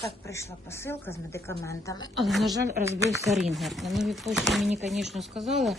Так прийшла посилка з медикаментами. Але, на жаль, розбився рінгер. На новій пошті мені, звісно, сказали.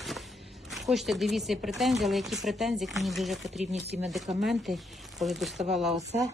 Хочете, дивіться претензії, але які претензії, мені дуже потрібні ці медикаменти. Коли доставала оце,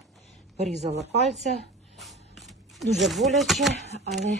порізала пальця. Дуже боляче, але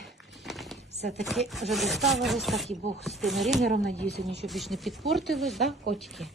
все-таки вже доставилось, так і Бог з тим рінгером. Надіюся, нічого більш не підпортилось, да, котики?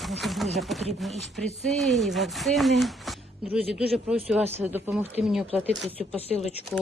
Тому що дуже потрібні і шприци, і вакцини. Друзі, дуже прошу вас допомогти мені оплатити цю посилочку,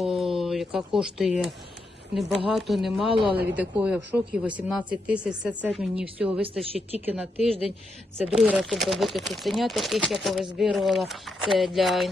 яка коштує небагато, немало, але від якої я в шокі 18 тисяч. Все це мені всього вистачить тільки на тиждень. Це другий раз обробити цуценят, таких я повизбирувала. Це для,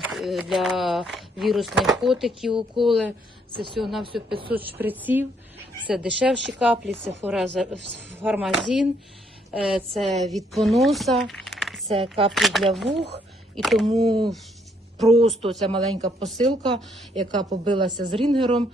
для вірусних котиків уколи. Це всього на всього 500 шприців. Це дешевші каплі, це фармазін, е, це від поноса, це каплі для вух. І тому просто ця маленька посилка, яка побилася з рінгером,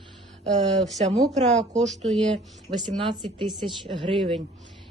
е, вся мокра, коштує 18 тисяч гривень.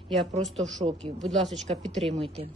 Я просто в шокі. Будь ласка, підтримуйте.